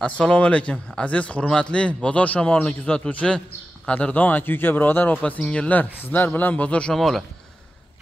assalomu alaykum. Aziz hurmatli bozor shamolini kuzatuvchi qadrdon aka uka birodar opa singillar sizlar bilan bozor shamoli.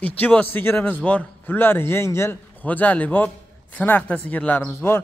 Ikki bosh sigirimiz bor pullari yengil xo'jali bob sinaqda sigirlarimiz bor.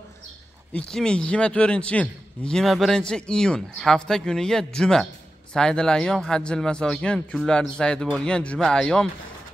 ikki ming yigirma to'rtinchi yil yigirma birinchi iyun hafta kuniga juma. Saydil ayyom hajjil masokin kunlarni saydi bo'lgan juma ayyom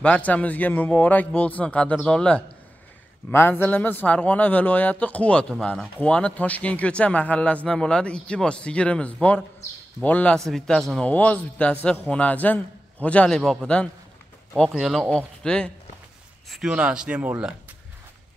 barchamizga muborak bo'lsin qadrdonlar. Manzilimiz farg'ona viloyati quva tumani. Quvani toshkent ko'cha mahallasidan bo'ladi. Ikki bosh sigirimiz bor. Bolasi bittasi novoz bittasi xunajin xo'jalik bobidan oq yalin oq tuti sut yo'nalishli demoqlar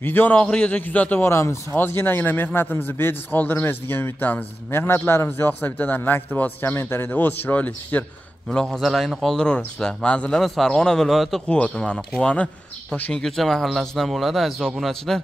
videoni oxirigacha kuzatib boramiz. Ozginagina mehnatimizni bejiz qoldirmaysiz degan umiddamiz. Mehnatlarimiz yoqsa bittadan like bosib kommentariyada o'z chiroyli fikr mulohazalaringni qoldiraverasizlar manzilimiz farg'ona viloyati quva tumani. Quvani toshkentko'cha mahallasidan bo'ladi. Aziz obunachilar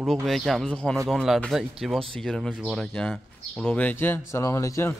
ulug'bek akamizni xonadonlarida ikki bosh sigirimiz bor ekan. Ulug'bek aka assalomu alaykum.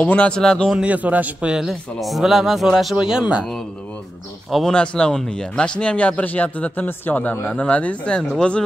Obunachilarni o'rniga so'rashib qo'yaylik. Siz bilan man so'rashib bo'lganman bo'ldi bo'ldi do'st obunachilar o'rniga. Mana shuni ham gapirishyaptida timizki odamlar. Nima deysiz endi? O'zi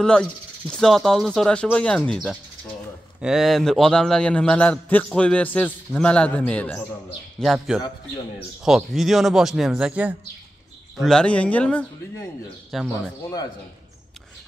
ikki soat oldin so'rashib bo'lgan deydi odamlarga nimalar tik qo'yib bersangiz nimalar demaydi. gap ko'p ho'p videoni boshlaymiz aka. Pullari yengilmi? puli yengil. Kam bo'lmaydi.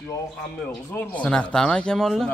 yog' hamma yo'q. Zo'r mol sinaqdami aka mollar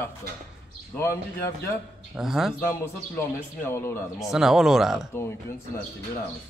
doimgi gap gap. Aha. bizdan bo'lsa pul olmay sinab olaveradi. Sinab olaveradi. o'n kun sinashga beramiz.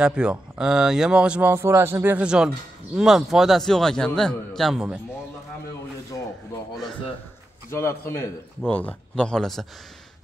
Gap yo'q. Yemoq ichmoq so'rashni behijol umuman foydasi yo'q ekanda. Kam bo'lmaydi molni hamma yo'g'iga javob. Xudo xohlasa tijorat qilmaydi. Bo'ldi. Xudo xohlasa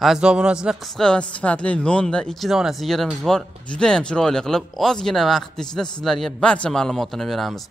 aziz obunachilar qisqa va sifatli lo'nda ikki dona sigirimiz bor. Juda yam chiroyli qilib ozgina vaqt ichida sizlarga barcha ma'lumotini beramiz.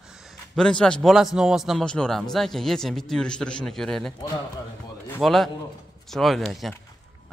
Birinchi mana shu bolasini ovozdan boshlayveramiz. Aka yeching bitta yurishtirishini ko'raylik. Bolani qarang bola. Bola chiroyli ekan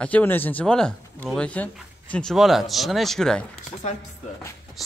aka bu nechinchi bola? Ulug'bek aka? Uchinchi bola. Tishini nechi kurak sakkizta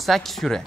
sakkiz kurak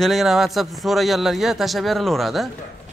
telegram whatsapp so'raganlarga tashlab berilaveradi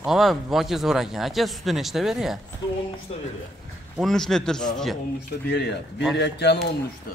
omma boki so'ragan aka. Suti nechta beryapti suti o'n uchta beryapti o'n uch litr sutga. o'n uchta beryapti berayotgani o'n uchta.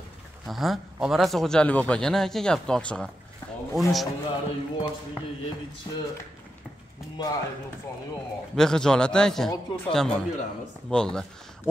Aha. Omma rosa xo'jalik bo'lib ekan aka gapni ochig'i. O'n uch Onlari yuvoshligi yeb mol behijolat aka. Sog'ib ko'rsatib kam ham bo'ldi beramiz. Bo'ldi.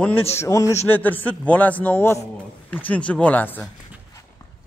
O'n uch o'n uch litr sut bolasini ovoz uchinchi bolasi.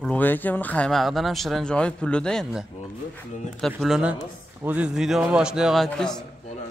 Ulug'bek aka buni qaymog'idan ham shirin joyi pulida endi. Bo'ldi pulini bitta pulini o'zingiz video boshidayoq aytdingiz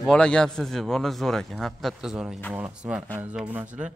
bola gap so'z yo'q bola zo'r ekan haqiqatda zo'r ekan bolasi. Mana aziz obunachilar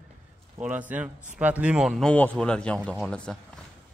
bolasi ham sifatli mol novoz bo'lar ekan xudo xohlasa.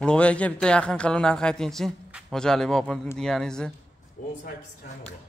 Ulug'bek aka bitta yaqin qilib narx aytingchi. Xo'jalik bopa deganingizni. O'n sakkiz kami bor.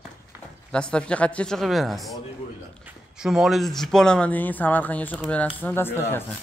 Dastavka qayerga chiqib berasiz? Bo'ylab shu molingizni jip olaman degan samarqandga chiqib berasizmi dastavkasini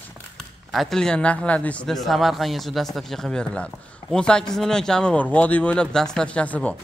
aytilgan narxlarni ichida samarqandgacha dastavka qilib beriladi. O'n sakkiz million kami bor vodiy bo'ylab dastavkasi bor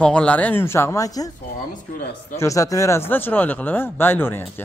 sog'inlari ham yumshoqmi aka? Sog'amiz ko'rasizda ko'rsatib berasizda chiroyli qilib a baylavering aka.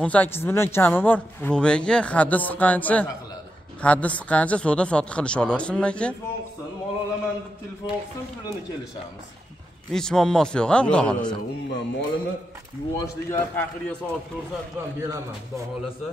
O'n sakkiz million kami bor. Ulug'bek aka haddi siqqancha haddi siqqancha savdo sotiq qilish olaversinmi aka? Qilsin mol olaman deb telefon qilsin pulini kelishamiz. Hech muammosi yo'q a xudo xohlasa. yo'q umuman molini yuvoshligi paqirga solib ko'rsatib ham beraman xudo xohlasa.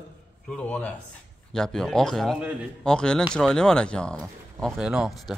Ko'rib olasiz. Gap yo'q oq yelin. oq yelin chiroyli bola ekan oq yelin oq tuta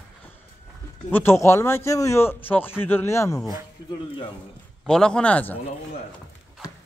bu to'qolmi aka bu yo shoxi kuydirilganmi bu? Kuydirilgan buni bola xonaji bola bo'lmaydi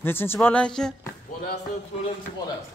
nechinchi bola aka? Bolasi to'rtinchi bolasi.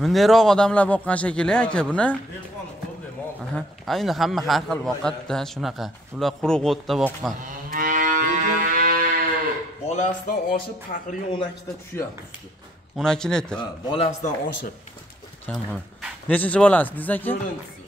Bundayroq odamlar boqqan shekilli aka buni endi hamma har xil boqadida shunaqa. Ular quruq o'tda boqqan. Lekin bolasidan oshib paqirga o'n ikkita tushyapti o'n ikki litr ha bolasidan oshib. Kam nechinchi bolasi dedingiz aka to'rtinchisi.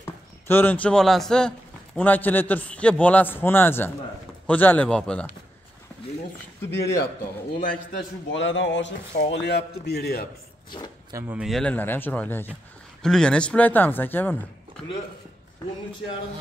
To'rtinchi bolasi o'n ikki litr sutga bolasi xunaji xo'jalik bopidan. Lekin sutni beryapti o'n ikkita shu boladan oshib sog'ilyapti beryapti. Kam bo'lmay yelinlari ham chiroyli ekan. Puliga nechi pul aytamiz aka buni? Puli o'n uch yarim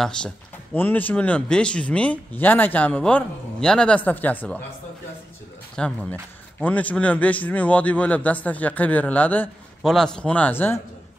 yaxshi. O'n uch million besh yuz ming yana kami bor yana dastavkasi bor. Dastavkasi ichida. Kam bo'lmay. O'n uch million besh yuz ming vodiy bo'ylab dastavka qilib beriladi. Bolasi xonazi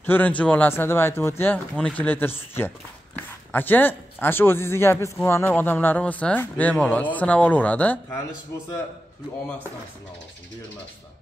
to'rtinchi bolasi deb aytib o'tyapti o'n ikki litr sutga aka ana shu o'zingizni gapingiz quvonib odamlari bo'lsa bemalol sinab olaveradi tanish bo'lsa pul olmasdan sinab olsin bermasdan.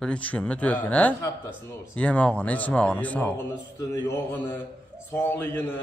Bir uch kunmi to'rt kun a bir haftasini ursin yemog'ini ichmog'ini yemog'ini sutini yog'ini sog'ligini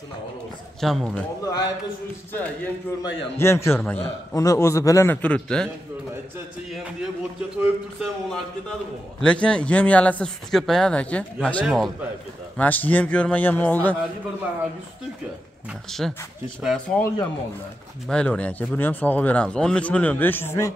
sinab olaversin. Kam bo'lmay molni aybi shu ichcha yem ko'rmagan. Yem ko'rmagan. Uni o'zi bilinib turibdi. Yem ko'rmagan. Ichcha ichcha yem deb o'tga to'yib tursa uni olib ketadi bu. Lekin yem yalasa suti ko'payadi aka. Mana shu ham molni ko'payib ketadi mana shu yem ko'rmagan molni sahargi bir mahalga suti uka yaxshi. Kech payt sog'ilgan mollar. Baylavering aka buni ham sog'ib beramiz. O'n uch million besh yuz ming.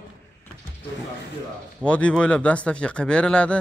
Vodiy bo'ylab dastavka qilib beriladi.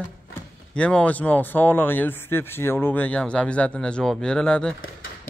Yemoq ichmoq sog'lig'iga ust tepishiga ulug'bek akamiz обязательно javob beriladi.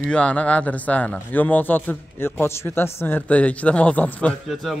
Uyi aniq adresi aniq. Yo mol sotib e, qochib ketasizmi ertaga? Ikkita mol sotib.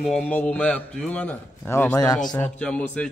Muammo bo'lmayapti-yu mana. Beshta mol yaxshi. sotgan bo'lsak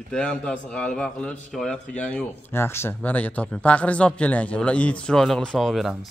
bitta hamtasi g'alaba qilib shikoyat qilgani yo'q. Yaxshi baraka toping. Paqringizni olib keling aka bular iyitib chiroyli qilib sog'ib beramiz.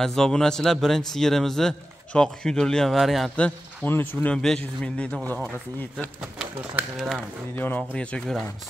Aziz obunachilar birinchi sigirimizni shoqi kuydirilgan varianti o'n uch million besh yuz ming deydi xudo xohlasa iyitib ko'rsatib beramiz. Videoni oxirigacha ko'ramiz.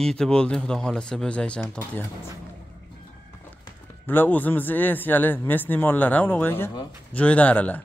Iyiti bo'ldi xudo xohlasa bo'zakchani totyapti bular o'zimizni eskali местный mollar a ulug'bek aka jo'ydarilar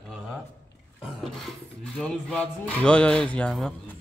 videoni uzmadingizmi? Yo'q yo'q o'zganim yo'q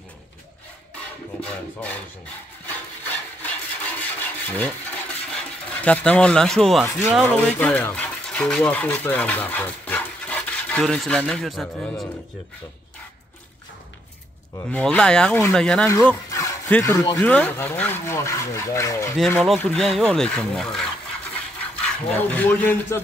yo'q katta mollar sho'vasi yo'q ulug'bek aka o'tayam suvvasi o'tayam dahshatga ko'rinishlarni ham ko'rsatib bering ketdi molni oyog'i o'rnagan ham yo'q tez turibdiyu bemalol turgan yo'q lekin bu. Bo'lganicha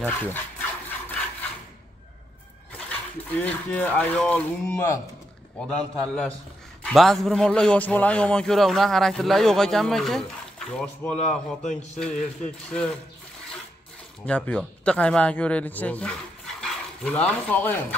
gap yo'q. Erkak, ayol, umuman odam tanlash. ba'zi bir mollar yosh bolani yomon ko'radi unaqa xarakterlari yo'q ekanmi aka Yosh bola, xotin kishi, erkak kishi gap yo'q bitta qaymog'i ko'raylikchi aka bularmi sog'aymi?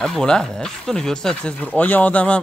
ha bo'ladi sutini ko'rsatsangiz bir olgan odam ham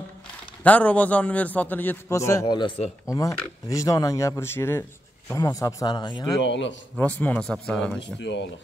darrov bozorni berib sotilib ketib qolsa Xudo xolasa. umuman vijdonan gapirish kerak yomon sapsariq Suti ekan yog'liq. rostmona sapsariq ekan Suti yog'liq.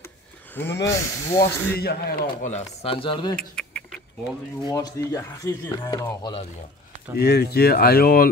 Bunimi yuvoshligiga hayron qolasiz. Sanjarbek molni yuvoshligiga haqiqiy hayron qoladigan. Erkak, ayol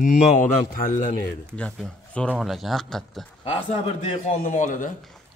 umuman odam tanlamaydi. gap yo'q zo'ravon ekan haqiqatda Asa bir dehqonni molida.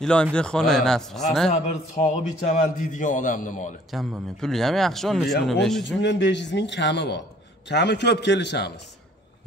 iloyim dehqonlar nasib qilsin. Asa bir sog'ib ichaman deydigan odamni moli. kam bo'lmay puli ham yaxshi o'n uch million besh yuz 13 million 500 ming kami bor. Kami ko'p kelishamiz.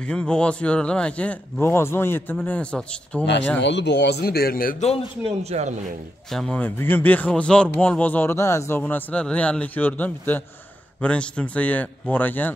Bugun bo'g'oz ko'rdim aka bo'g'ozni o'n yetti millionga sotishdi. Tug'magan. Molni bo'g'ozini bermaydi 13 million 3,5 millionga. kam bo'lmay bugun bexozor mol bozorida aziz obunachilar realni ko'rdim. Bitta birinchi tumsaga bor ekan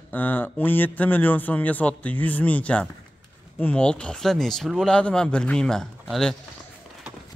o'n yetti million so'mga sotdi yuz ming kam. U mol tug'sa nechi pul bo'ladi man bilmayman. Hali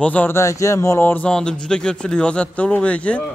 bozorda aka mol arzon deb juda ko'pchilik yozadida ulug'bek aka. Ha,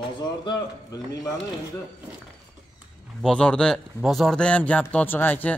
bozorda bilmayman endi? Bozorda bozorda ham gapni ochig'i aka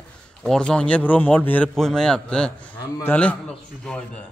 arzonga birov mol berib qo'ymayapti. Hamma shu joyda.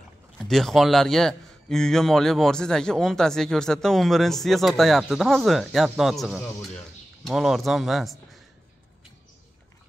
dehqonlarga uyiga molga borsangiz aka o'ntasiga ko'rsatsa o'n birinchisiga sotyaptida hozir gapni ochig'i. mol arzon emas.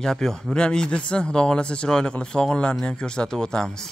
Gap yo'q. Buni ham iydirsin xudo xohlasa chiroyli qilib sog'inlarini ham ko'rsatib o'tamiz.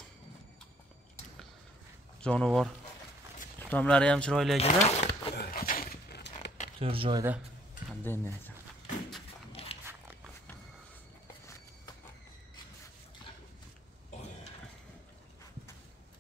Jonivor tutamlari ham chiroyli ekana to'rt joyda. Qanday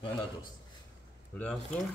Mana do'st. Ko'ryapsizmi?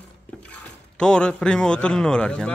to'g'ri prima o'tirilaverar ekan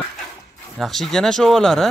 yaxshi ekan shovalar a?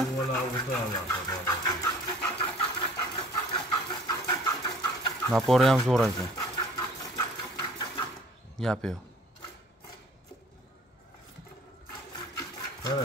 Napori ham zo'r ekan. Gapi yo'q. Ha,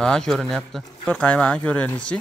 ha ko'rinyapti. Bir qaymog'ini ko'raylikchi.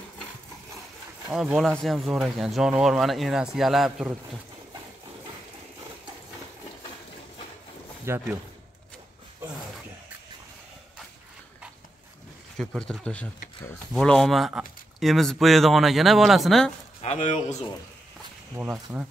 Bolasi ham zo'r ekan. Jonivor mana enasi yalab turibdi. Gap yo'q. Ko'pirtirib tashlab. Bola olma emizib qo'yadigan ekan bolasini? Hamma yo'q zo'r. bolasini.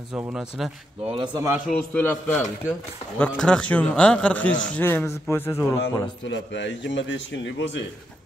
Aziz obunachilar. Dolasa mana shu o'zi to'lab qo'yadi uka. bir qirq kun ha qirq yil emizib qo'ysa zo'r bo'lib qoladi. To'lab qo'yadi. 25 kunlik bo'lsa.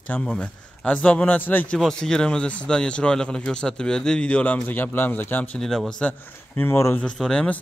kam bo'lmay. Aziz obunachilar ikki bosh sigirimizni sizlarga chiroyli qilib ko'rsatib berdik. Videolarimizda gaplarimizda kamchiliklar bo'lsa ming bora uzr so'raymiz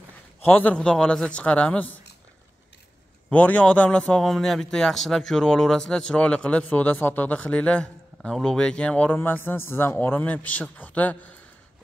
hozir xudo xohlasa chiqaramiz. Borgan odamlar sog'omini ham bitta yaxshilab ko'rib olaverasizlar chiroyli qilib savdo sotiqda qilinglar. Ulug'bek aka ham orinmasin siz ham orinmang pishiq puxta.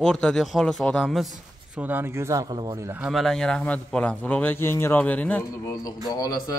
O'rtada xolis odammiz savdoni go'zal qilib olinglar. Hammalarga rahmat deb qolamiz. Ulug'bek aka yengilroq beringlar. Bo'ldi, bo'ldi. Xudo xolasa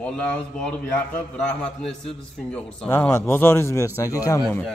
bolalarimiz borib yaqib rahmatini eshitib biz shunga xursand. rahmat. Bozoringiz bersin aka kam bo'lmang.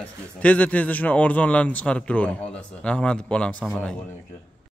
tezda tezda shuni arzonlarni chiqarib Xudo turavering xolasa. rahmat deb qolamiz Sog' hammalarga bo'ling uka.